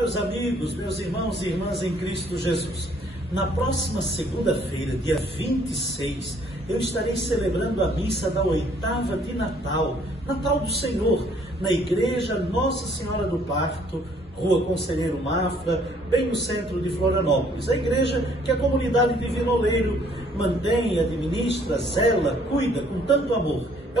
meus amigos, meus irmãos e irmãs em Cristo Jesus. Na próxima segunda-feira, dia 26, eu estarei celebrando a missa da oitava de Natal, Natal do Senhor, na Igreja Nossa Senhora do Parto, Rua Conselheiro Mafra, bem no centro de Florianópolis. A igreja que a comunidade de Vinoleiro mantém, administra, zela, cuida com tanto amor. É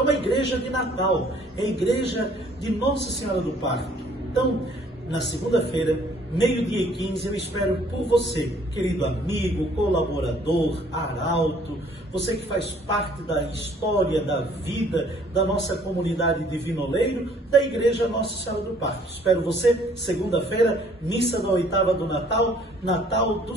uma igreja de Natal, é a igreja de Nossa Senhora do Parto. Então, na segunda-feira, meio-dia e 15, eu espero por você, querido amigo, colaborador, arauto, você que faz parte da história, da vida da nossa comunidade de Vinoleiro, da Igreja Nossa Senhora do Parto. Espero você, segunda-feira, missa da oitava do Natal, Natal do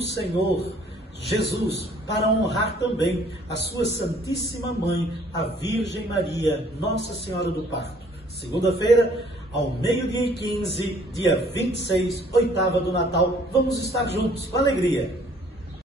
Senhor. Jesus, para honrar também a sua Santíssima Mãe, a Virgem Maria, Nossa Senhora do Parto. Segunda-feira, ao meio-dia e 15, dia 26, oitava do Natal, vamos estar juntos, com alegria.